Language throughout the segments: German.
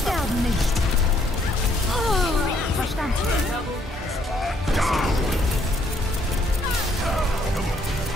sterben nicht. Oh, Verstanden.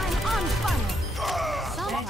Ein Anfang. Sauber,